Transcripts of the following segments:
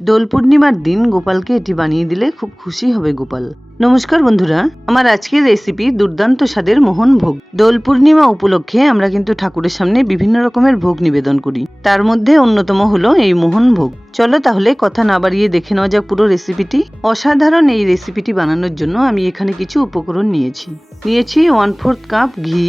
দোল পূর্ণিমার দিন গোপালকে এটি বানিয়ে দিলে খুব খুশি হবে গোপাল। নমস্কার বন্ধুরা, আমার আজকের রেসিপি দুর্দান্ত স্বাদের মোহন ভোগ। দোল পূর্ণিমা উপলক্ষে আমরা কিন্তু ঠাকুরের সামনে বিভিন্ন রকমের ভোগ নিবেদন করি। তার মধ্যে অন্যতম হলো এই মোহন ভোগ। চলো তাহলে কথা না বাড়িয়ে দেখে নেওয়া যাক পুরো রেসিপিটি অসাধারণ এই রেসিপিটি বানানোর জন্য আমি এখানে কিছু উপকরণ নিয়েছি। নিয়েছি ওয়ান ফোর্থ কাপ ঘি,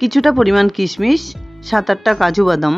কিছুটা পরিমাণ কিশমিশ, সাত আটটা কাজু বাদাম,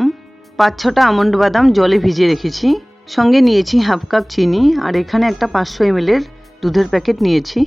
পাঁচ ছটা আমন্ড বাদাম জলে ভিজিয়ে রেখেছি। সঙ্গে নিয়েছি হাফ কাপ চিনি আর এখানে একটা পাঁচশো এমএলের দুধের প্যাকেট নিয়েছি।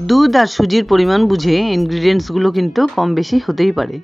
দুধ আর সুজির পরিমাণ বুঝে ইনগ্রিডিয়েন্টসগুলো কিন্তু কম বেশি হতেই পারে।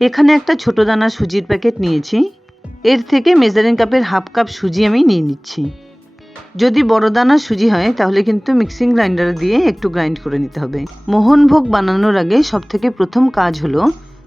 এখানে একটা ছোট দানা সুজির প্যাকেট নিয়েছি। এর থেকে মেজারিং কাপের হাফ কাপ সুজি আমি নিয়ে নিচ্ছি। যদি বড় দানা সুজি হয়, তাহলে কিন্তু মিক্সিং গ্রাইন্ডার দিয়ে একটু গ্রাইন্ড করে নিতে হবে। মোহনভোগ বানানোর আগে সব থেকে প্রথম কাজ হলো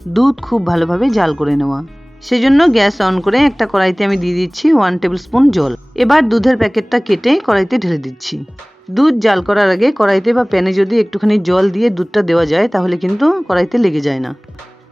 দুধ খুব ভালোভাবে জাল করে নেওয়া। সেজন্য গ্যাস অন করে একটা কড়াইতে আমি দিয়ে দিচ্ছি ওয়ান টেবিল স্পুন জল। এবার দুধের প্যাকেটটা কেটে কড়াইতে ঢেলে দিচ্ছি। দুধ জাল করার আগে কড়াইতে বা প্যানে যদি একটুখানি জল দিয়ে দুধটা দেওয়া যায়, তাহলে কিন্তু কড়াইতে লেগে যায় না।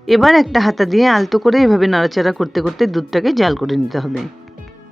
এবার একটা হাতা দিয়ে আলতো করে এভাবে নাড়াচাড়া করতে করতে দুধটাকে জাল করে নিতে হবে।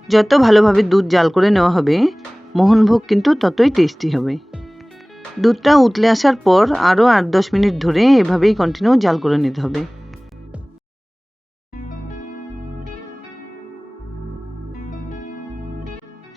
যত ভালোভাবে দুধ জাল করে নেওয়া হবে মোহনভোগ কিন্তু ততই টেস্টি হবে। দুধটা উতলে আসার পর আরও আট দশ মিনিট ধরে এভাবেই কন্টিনিউ জাল করে নিতে হবে।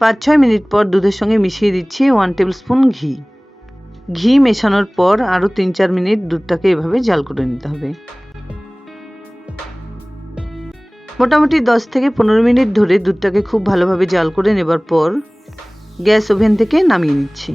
পাঁচ ছয় মিনিট পর দুধের সঙ্গে মিশিয়ে দিচ্ছি ওয়ান টেবিল স্পুন ঘি। ঘি মেশানোর পর আরও তিন চার মিনিট দুধটাকে এভাবে জাল করে নিতে হবে। মোটামুটি দশ থেকে পনেরো মিনিট ধরে দুধটাকে খুব ভালোভাবে জাল করে নেবার পর গ্যাস ওভেন থেকে নামিয়ে নিচ্ছি।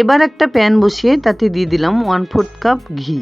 এবার একটা প্যান বসিয়ে তাতে দিয়ে দিলাম ওয়ান ফোর্থ কাপ ঘি।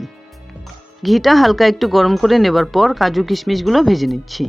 ঘিটা হালকা একটু গরম করে নেবার পর কাজু কিশমিশগুলো ভেজে নিচ্ছি।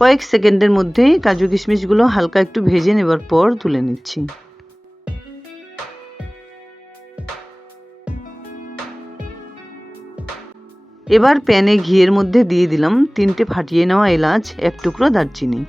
কয়েক সেকেন্ডের মধ্যেই কাজু কিশমিশগুলো হালকা একটু ভেজে নেবার পর তুলে নিচ্ছি। এবার প্যানে ঘিয়ের মধ্যে দিয়ে দিলাম তিনটে ফাটিয়ে নেওয়া এলাচ, এক টুকরো দারচিনি।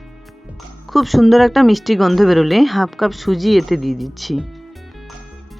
খুব সুন্দর একটা মিষ্টি গন্ধ বেরোলে হাফ কাপ সুজি এতে দিয়ে দিচ্ছি।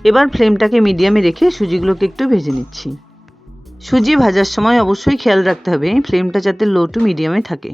এবার ফ্লেমটাকে মিডিয়ামে রেখে সুজিগুলোকে একটু ভেজে নিচ্ছি। সুজি ভাজার সময় অবশ্যই খেয়াল রাখতে হবে, ফ্লেমটা যাতে লো টু মিডিয়ামে থাকে।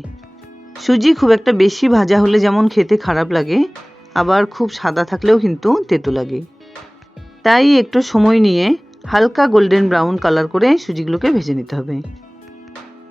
সুজি খুব একটা বেশি ভাজা হলে যেমন খেতে খারাপ লাগে, আবার খুব সাদা থাকলেও কিন্তু তেতো লাগে। তাই একটু সময় নিয়ে হালকা গোল্ডেন ব্রাউন কালার করে সুজিগুলোকে ভেজে নিতে হবে।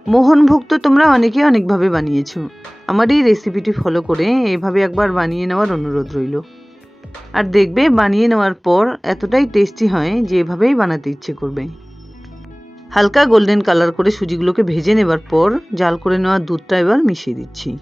মোহনভোগ তো তোমরা অনেকে অনেকভাবে বানিয়েছো। আমার এই রেসিপিটি ফলো করে এইভাবে একবার বানিয়ে নেওয়ার অনুরোধ রইল। আর দেখবে, বানিয়ে নেওয়ার পর এতটাই টেস্টি হয় যে এভাবেই বানাতে ইচ্ছে করবে। হালকা গোল্ডেন কালার করে সুজিগুলোকে ভেজে নেবার পর জাল করে নেওয়া দুধটা এবার মিশিয়ে দিচ্ছি।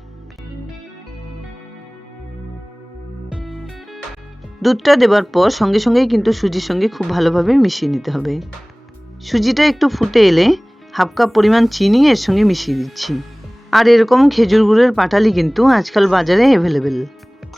দুধটা দেবার পর সঙ্গে সঙ্গেই কিন্তু সুজির সঙ্গে খুব ভালোভাবে মিশিয়ে নিতে হবে। সুজিটা একটু ফুটে এলে হাফ কাপ পরিমাণ চিনি এর সঙ্গে মিশিয়ে দিচ্ছি। আর এরকম খেজুর গুড়ের পাটালি কিন্তু আজকাল বাজারে অ্যাভেলেবেল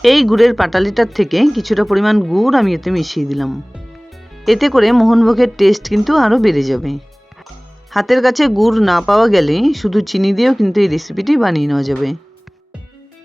এই গুড়ের পাটালিটার থেকে কিছুটা পরিমাণ গুড় আমি এতে মিশিয়ে দিলাম। এতে করে মোহনভোগের টেস্ট কিন্তু আরও বেড়ে যাবে। হাতের কাছে গুড় না পাওয়া গেলে শুধু চিনি দিয়েও কিন্তু এই রেসিপিটি বানিয়ে নেওয়া যাবে।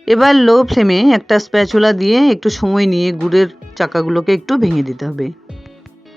এবার লো ফ্লেমে একটা স্প্যাচুলা দিয়ে একটু সময় নিয়ে গুড়ের চাকাগুলোকে একটু ভেঙে দিতে হবে।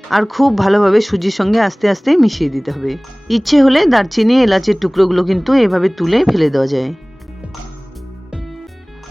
আর খুব ভালোভাবে সুজির সঙ্গে আস্তে আস্তে মিশিয়ে দিতে হবে। ইচ্ছে হলে দারচিনি, এলাচের টুকরোগুলো কিন্তু এভাবে তুলে ফেলে দেওয়া যায়।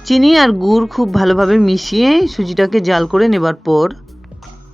চিনি আর গুড় খুব ভালোভাবে মিশিয়ে সুজিটাকে জাল করে নেবার পর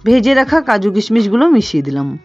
ভেজে রাখা কাজু কিশমিশগুলো মিশিয়ে দিলাম।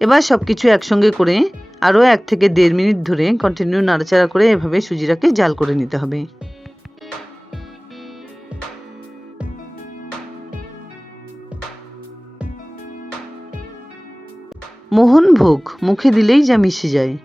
এবার সব কিছু একসঙ্গে করে আরও এক থেকে দেড় মিনিট ধরে কন্টিনিউ নাড়াচাড়া করে এভাবে সুজিটাকে জাল করে নিতে হবে। মোহন ভোগ মুখে দিলেই যা মিশে যায়।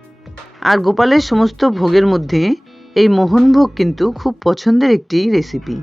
আর গোপালের সমস্ত ভোগের মধ্যে এই মোহনভোগ কিন্তু খুব পছন্দের একটি রেসিপি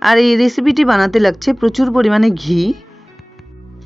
আর এই রেসিপিটি বানাতে লাগছে প্রচুর পরিমাণে ঘি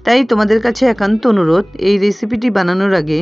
তাই তোমাদের কাছে একান্ত অনুরোধ, এই রেসিপিটি বানানোর আগে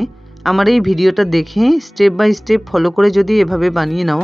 আমার এই ভিডিওটা দেখে স্টেপ বাই স্টেপ ফলো করে যদি এভাবে বানিয়ে নাও,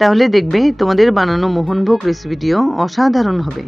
তাহলে দেখবে তোমাদের বানানো মোহনভোগ রেসিপিটিও অসাধারণ হবে।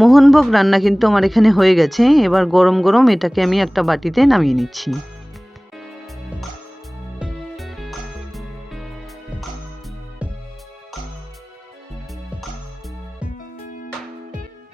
মোহনভোগ রান্না কিন্তু আমার এখানে হয়ে গেছে, এবার গরম গরম এটাকে আমি একটা বাটিতে নামিয়ে নিচ্ছি।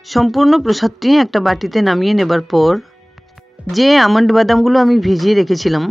সম্পূর্ণ প্রসাদটি একটা বাটিতে নামিয়ে নেবার পর যে আমন্ড বাদামগুলো আমি ভিজিয়ে রেখেছিলাম,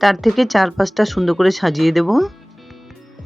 তার থেকে চার পাঁচটা সুন্দর করে সাজিয়ে দেব।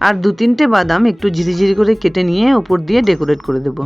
আর দু তিনটে বাদাম একটু ঝিরিঝিরি করে কেটে নিয়ে ওপর দিয়ে ডেকোরেট করে দেব।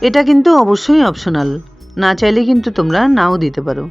এটা কিন্তু অবশ্যই অপশনাল, না চাইলে কিন্তু তোমরা নাও দিতে পারো।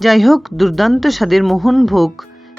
যাই হোক, দুর্দান্ত স্বাদের মোহনভোগ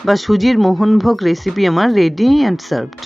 বা সুজির মোহনভোগ রেসিপি আমার রেডি অ্যান্ড সার্ভড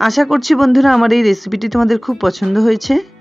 আশা করছি বন্ধুরা আমার এই রেসিপিটি তোমাদের খুব পছন্দ হয়েছে।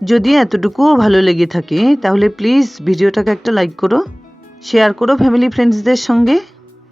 যদি এতটুকুও ভালো লেগে থাকে, তাহলে প্লিজ ভিডিওটাকে একটা লাইক করো শেয়ার করো ফ্যামিলি ফ্রেন্ডসদের সঙ্গে।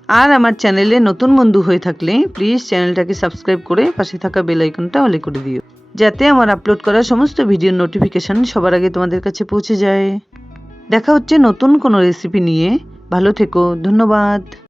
আর আমার চ্যানেলে নতুন বন্ধু হয়ে থাকলে প্লিজ চ্যানেলটাকে সাবস্ক্রাইব করে পাশে থাকা বেল আইকনটা অলে করে দিও, যাতে আমার আপলোড করা সমস্ত ভিডিওর নোটিফিকেশান সবার আগে তোমাদের কাছে পৌঁছে যায়। দেখা হচ্ছে নতুন কোনো রেসিপি নিয়ে। ভালো থেকো, ধন্যবাদ।